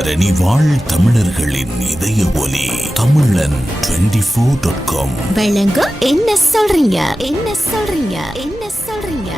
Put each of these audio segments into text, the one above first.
தரணி வாழ் தமிழர்களின் இதய ஒலி தமிழன் ஃபோர் டாட் காம் என்ன சொல்றீங்க? என்ன சொல்றீங்க? என்ன சொல்றீங்க?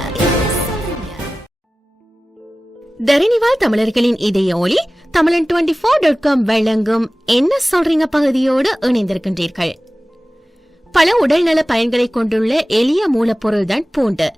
தரணிவால் தமிழர்களின் இதய ஒளி தமிழன் டுவெண்டி ஃபோர் டாட் காம் வழங்கும் என்ன சொல்றீங்க பகுதியோடு இணைந்திருக்கின்றீர்கள். பல உடல்நல பயன்களை கொண்டுள்ள எளிய மூலப்பொருள்தான் பூண்டு.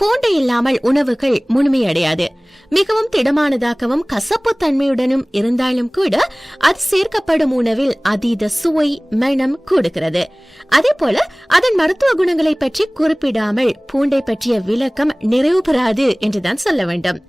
பூண்டு இல்லாமல் உணவுகள் முழுமையடையாது. மிகவும் திடமானதாகவும் கசப்பு தன்மையுடனும் இருந்தாலும் கூட அது சேர்க்கப்படும் உணவில் அதீத சுவை மனம் கூடுகிறது. அதே போல அதன் மருத்துவ குணங்களை பற்றி குறிப்பிடாமல் பூண்டை பற்றிய விளக்கம் நிறைவு பெறாது என்றுதான் சொல்ல வேண்டும்.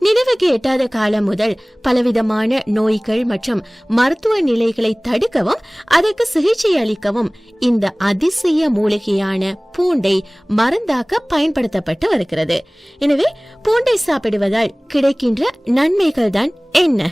நினைவுக்கு எட்டாத காலம் முதல் பலவிதமான நோய்கள் மற்றும் மருத்துவ நிலைகளை தடுக்கவும் அதற்கு சிகிச்சை அளிக்கவும் இந்த அதிசய மூலிகையான பூண்டை மருந்தாக்க பயன்படுத்தப்பட்டு வருகிறது. எனவே பூண்டை சாப்பிடுவதால் கிடைக்கின்ற நன்மைகள் தான் என்ன?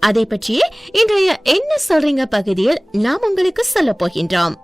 அதை பற்றியே இன்றைய என்ன சொல்றீங்க பகுதியில் நாம் உங்களுக்கு சொல்ல போகின்றோம்.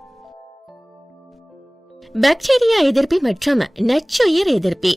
பாக்டீரியா எதிர்ப்பி மற்றும் நச்சுயிர் எதிர்ப்பி.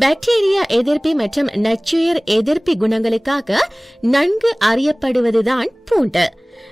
பாக்டீரியா எதிர்ப்பி மற்றும் நச்சுயர் எதிர்ப்பி குணங்களுக்காக நன்கு அறியப்படுவதுதான் பூண்டு.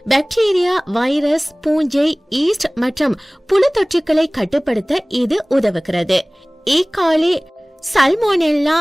பாக்டீரியா வைரஸ் பூஞ்சை ஈஸ்ட் மற்றும் புழு தொற்றுக்களை கட்டுப்படுத்த இது உதவுகிறது. ஈகாலி சல்மோனெல்லா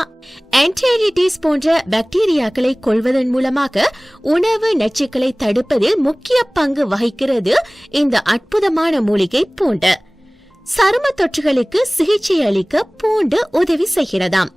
ஆன்டேரிட்டிஸ் போன்ற பாக்டீரியாக்களை கொள்வதன் மூலமாக உணவு நச்சுக்களை தடுப்பதில் முக்கிய பங்கு வகிக்கிறது இந்த அற்புதமான மூலிகை பூண்டு. சரும தொற்றுகளுக்கு சிகிச்சை அளிக்க பூண்டு உதவி செய்கிறதாம்.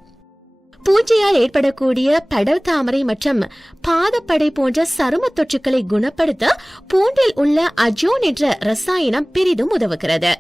பூஞ்சையால் ஏற்படக்கூடிய படர் தாமரை மற்றும் பாதப்படை போன்ற சரும தொற்றுக்களை குணப்படுத்த பூண்டில் உள்ள அஜோன் என்ற ரசாயனம் பெரிதும் உதவுகிறது.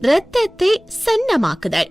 இரத்தத்தை சென்னமாக்குதல்.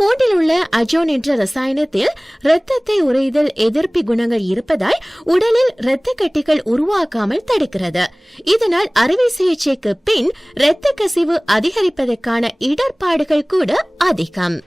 பூண்டில் உள்ள அஜோன் என்ற ரசாயனத்தில் இரத்தத்தை உறைதல் எதிர்ப்பி குணங்கள் இருப்பதால் உடலில் இரத்த கட்டிகள் உருவாக்காமல் தடுக்கிறது. இதனால் அறுவை சிகிச்சைக்கு பின் இரத்த கசிவு அதிகரிப்பதற்கான இடர்பாடுகள் கூட அதிகம்.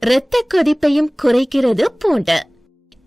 இரத்த கொதிப்பையும் குறைக்கிறது பூண்டு.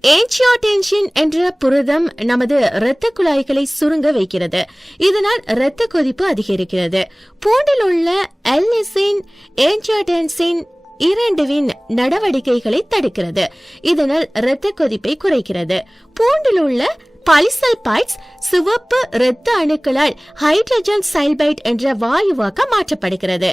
ஏன்சியோடென்ஷின் என்ற புரதம் நமது இரத்த குழாய்களை சுருங்க வைக்கிறது. இதனால் இரத்த கொதிப்பு அதிகரிக்கிறது. பூண்டில் உள்ள எல்லிசின் ஏன்சியோடென்சின் இரண்டுவின் நடவடிக்கைகளை தடுக்கிறது. இதனால் இரத்த கொதிப்பை குறைக்கிறது. பூண்டில் உள்ள பாலிசல்பைட்ஸ் சிவப்பு இரத்த அணுக்களால் ஹைட்ரஜன் சல்பைட் என்ற வாயுவாக மாற்றப்படுகிறது.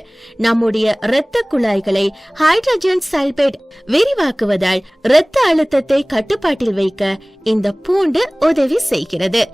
நம்முடைய இரத்த குழாய்களை ஹைட்ரஜன் சல்பைட் விரிவாக்குவதால் இரத்த அழுத்தத்தை கட்டுப்பாட்டில் வைக்க இந்த பூண்டு உதவி செய்கிறது.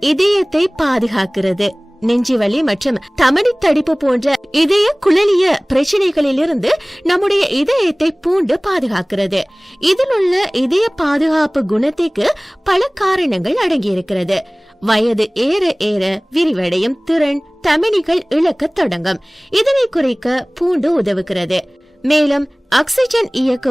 இதயத்தை பாதுகாக்கிறது. நெஞ்சுவலி மற்றும் தமனி தடிப்பு போன்ற இதய குழலிய பிரச்சனைகளிலிருந்து நம்முடைய இதயத்தை பூண்டு பாதுகாக்கிறது. இதில் உள்ள இதய பாதுகாப்பு குணத்திற்கு பல காரணங்கள் அடங்கியிருக்கிறது. வயது ஏற ஏற விரிவடையும் திறன் தமிழிகள் இழக்க தொடங்கும். இதனை குறைக்க பூண்டு உதவுகிறது. மேலும் ஆக்சிஜன் இயக்க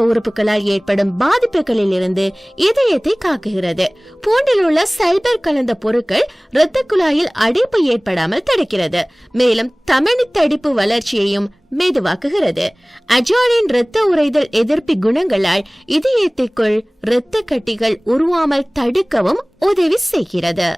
உறுப்புகளால் ஏற்படும் பாதிப்புகளில் இருந்து இதயத்தை காக்குகிறது. பூண்டில் உள்ள சல்பர் கலந்த பொருட்கள் இரத்த குழாயில் அடைப்பு ஏற்படாமல் தடுக்கிறது. மேலும் தமனி தடிப்பு வளர்ச்சியையும் மெதுவாக்குகிறது. அஜானின் இரத்த உறைதல் எதிர்ப்பி குணங்களால் இதயத்திற்குள் இரத்த கட்டிகள் உருவாமல் தடுக்கவும் உதவி செய்கிறது.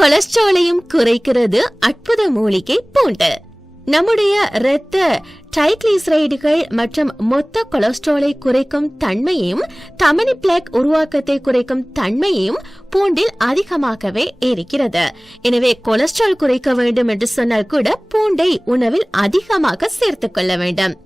கொலஸ்ட்ராலையும் குறைக்கிறது அற்புத மூலிகை பூண்டு. நம்முடைய இரத்த ட்ரைக்ளிசரைடுகள் மற்றும் மொத்த கொலஸ்ட்ராலை குறைக்கும் தன்மையையும் தமனி பிளாக் உருவாக்கத்தை குறைக்கும் தன்மையையும் பூண்டில் அதிகமாகவே இருக்கிறது. எனவே கொலஸ்ட்ரால் குறைக்க வேண்டும் என்று சொன்னால் கூட பூண்டை உணவில் அதிகமாக சேர்த்துக் கொள்ள வேண்டும்.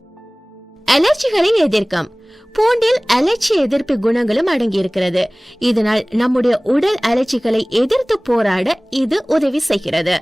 அலர்ஜிகளை எதிர்க்கும். பூண்டில் அலர்ஜி எதிர்ப்பு குணங்களும் அடங்கியிருக்கிறது. இதனால் நம்முடைய உடல் அலர்ச்சிகளை எதிர்த்து போராட இது உதவி செய்கிறது.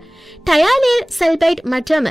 டயாலில் செல்பைட் மற்றும்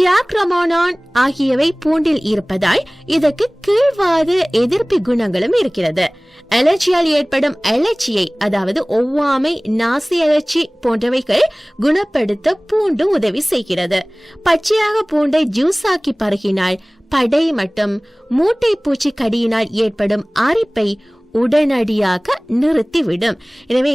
தியாக்ரமானான் ஆகியவை பூண்டில் இருப்பதால் இதற்கு கீழ்வாத எதிர்ப்பு குணங்களும் இருக்கிறது. அலர்ச்சியால் ஏற்படும் அலர்ச்சியை அதாவது ஒவ்வாமை நாசி அலர்ச்சி போன்றவைகள் குணப்படுத்த பூண்டு உதவி செய்கிறது. பச்சையாக பூண்டை ஜூஸாக்கி பருகினால் படை மற்றும் மூட்டை பூச்சி கடியினால் ஏற்படும் அரிப்பை உடனடியாக நிறுத்திவிடும். எனவே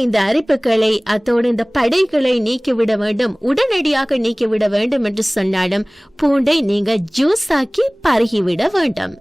இந்த அரிப்புகளை அத்தோடு இந்த படைகளை நீக்கிவிட வேண்டும். உடனடியாக நீக்கிவிட வேண்டும் என்று சொன்னாலும் பூண்டை நீங்க ஜூஸ் ஆக்கி பருகிவிட வேண்டும்.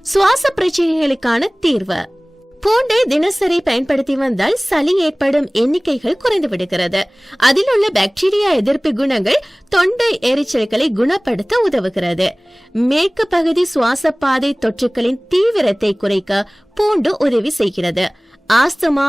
சுவாச பிரச்சனைகளுக்கான தீர்வு. பூண்டை தினசரி பயன்படுத்தி வந்தால் சளி ஏற்படும் எண்ணிக்கைகள் குறைந்து விடுகிறது அதில் உள்ள பாக்டீரியா எதிர்ப்பு குணங்கள் தொண்டை எரிச்சல்களை குணப்படுத்த உதவுகிறது. மேற்கு பகுதி சுவாச பாதை தொற்றுக்களின் தீவிரத்தை குறைக்க பூண்டு உதவி செய்கிறது. ஆஸ்துமா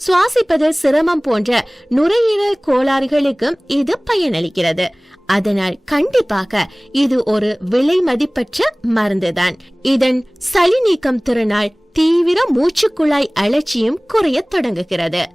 சுவாசிப்பதில் சிரமம் போன்ற நுரையீரல் கோளாறுகளுக்கும் இது பயனளிக்கிறது. அதனால் கண்டிப்பாக இது ஒரு விலை மதிப்பற்ற மருந்துதான். இதன் சளி நீக்கம் திறனால் தீவிர மூச்சுக்குழாய் அழற்சியும் குறையத் தொடங்குகிறது.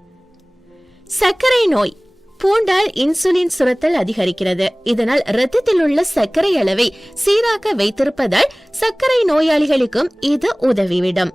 சர்க்கரை நோய். பூண்டால் இன்சுலின் சுரத்தல் அதிகரிக்கிறது. இதனால் இரத்தத்தில் உள்ள சர்க்கரை அளவை சீராக வைத்திருப்பதால் சர்க்கரை நோயாளிகளுக்கும் இது உதவிவிடும்.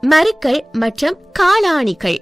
மருக்கள் மற்றும் காளானிகள்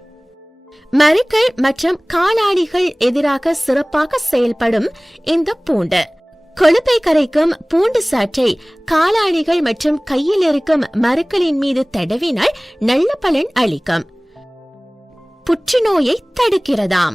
மருக்கள் மற்றும் காலாளிகள் எதிராக சிறப்பாக செயல்படும் இந்த பூண்டு. கொழுப்பை கரைக்கும் பூண்டு சாற்றை காலாளிகள் மற்றும் கையில் இருக்கும் மருக்களின் மீது தடவினால் நல்ல பலன் அளிக்கும். புற்றுநோயை தடுக்கிறதாம்.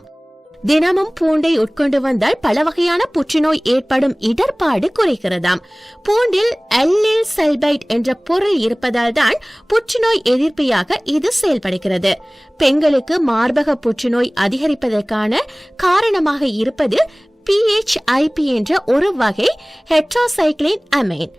தினமும் பூண்டை உட்கொண்டு வந்தால் பல வகையான புற்றுநோய் ஏற்படும் இடர்பாடு குறைகிறதாம். பூண்டில் அல்லில் சல்பைட் என்ற பொருள் இருப்பதால் தான் புற்றுநோய் எதிர்ப்பியாக இது செயல்படுகிறது. பெண்களுக்கு மார்பக புற்றுநோய் அதிகரிப்பதற்கான காரணமாக இருப்பது பிஹெச்ஐபி என்ற ஒரு வகை ஹெட்ரோசைக்ளின் அமைன்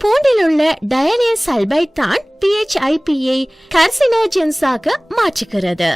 பூண்டில் உள்ள டயலியல் சல்பைட் தான் பிஹெச்ஐபியை கர்சினோஜென்ஸாக மாற்றுகிறது.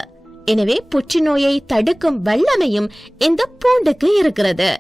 எனவே புற்றுநோயை தடுக்கும் வல்லமையும் இந்த பூண்டுக்கு இருக்கிறது.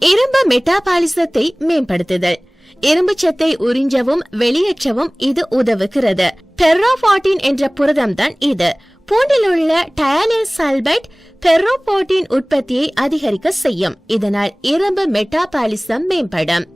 இரும்பு மெட்டாபாலிசத்தை மேம்படுத்துதல். இரும்பு சத்தை உறிஞ்சவும் வெளியேற்றவும் இது உதவுகிறது. பெர்ரோபாட்டின் என்ற புரதம் தான் இது. பூண்டில் உள்ள டயாலில் சல்பைட் பெர்ரோபோட்டின் உற்பத்தியை அதிகரிக்க செய்யும். இதனால் இரும்பு மெட்டாபாலிசம் மேம்படும்.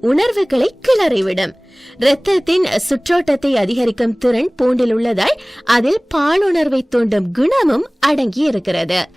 உணர்வுகளை கிளறிவிடும். இரத்தத்தின் சுற்றோட்டத்தை அதிகரிக்கும் திறன் பூண்டில் உள்ளதால் அதில் பாலுணர்வை தூண்டும் குணமும் அடங்கி இருக்கிறது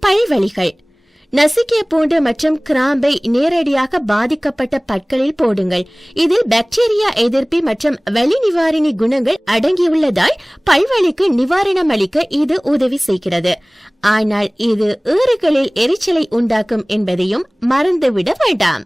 பல்வழிகள் நசுக்கிய பூண்டு மற்றும் கிராம்பை நேரடியாக பாதிக்கப்பட்ட பற்களில் போடுங்கள். இதில் பாக்டீரியா எதிர்ப்பி மற்றும் வலி நிவாரணி குணங்கள் அடங்கியுள்ளதால் பல்வழிக்கு நிவாரணம் அளிக்க இது உதவி செய்கிறது. ஆனால் இது ஈறுகளில் எரிச்சலை உண்டாக்கும் என்பதையும் மறந்துவிட வேண்டாம்.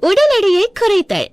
உடல் எடையை குறைத்தல்.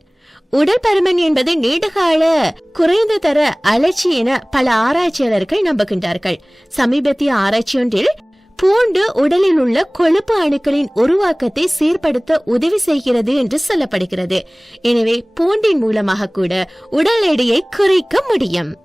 உடல் பருமன் என்பது நீண்டகால குறைந்து தர அலட்சி என பல ஆராய்ச்சியாளர்கள் நம்புகின்றார்கள். சமீபத்திய ஆராய்ச்சியொன்றில் பூண்டு உடலில் உள்ள கொழுப்பு அணுக்களின் உருவாக்கத்தை சீர்படுத்த உதவி செய்கிறது என்று சொல்லப்படுகிறது. எனவே பூண்டின் மூலமாக கூட உடல் எடையை குறைக்க முடியும்.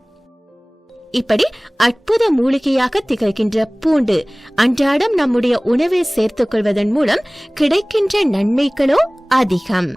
இப்படி அற்புத மூலிகையாக திகழ்கின்ற பூண்டு அன்றாடம் நம்முடைய உணவில் சேர்த்துக் கொள்வதன் மூலம் கிடைக்கின்ற நன்மைகளோ அதிகம்.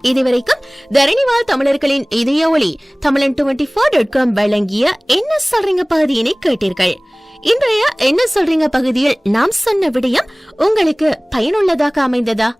இதுவரைக்கும் தரணிவால் தமிழர்களின் இதய ஒளி தமிழன் டுவெண்டி ஃபோர் டாட் காம் வழங்கிய என்ன சொல்றீங்க பகுதியினை கேட்டீர்கள். இன்றைய என்ன சொல்றீங்க பகுதியில் நாம் சொன்ன விடயம் உங்களுக்கு பயனுள்ளதாக அமைந்ததா?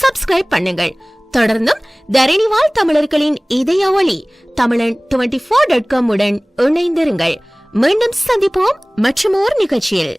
சப்ஸ்கிரைப் பண்ணுங்கள். தொடர்ந்தும் தரணிவால் தமிழர்களின் இதய ஒளி தமிழன் டுவெண்டி ஃபோர் டாட் காம் உடன் இணைந்திருங்கள். மீண்டும் சந்திப்போம் மற்றும் ஓர் நிகழ்ச்சியில்.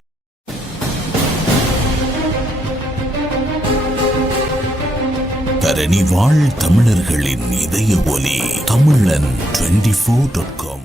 தரணி வாழ் தமிழர்களின் இதய ஒலி தமிழன் டுவெண்டி ஃபோர் டாட் காம்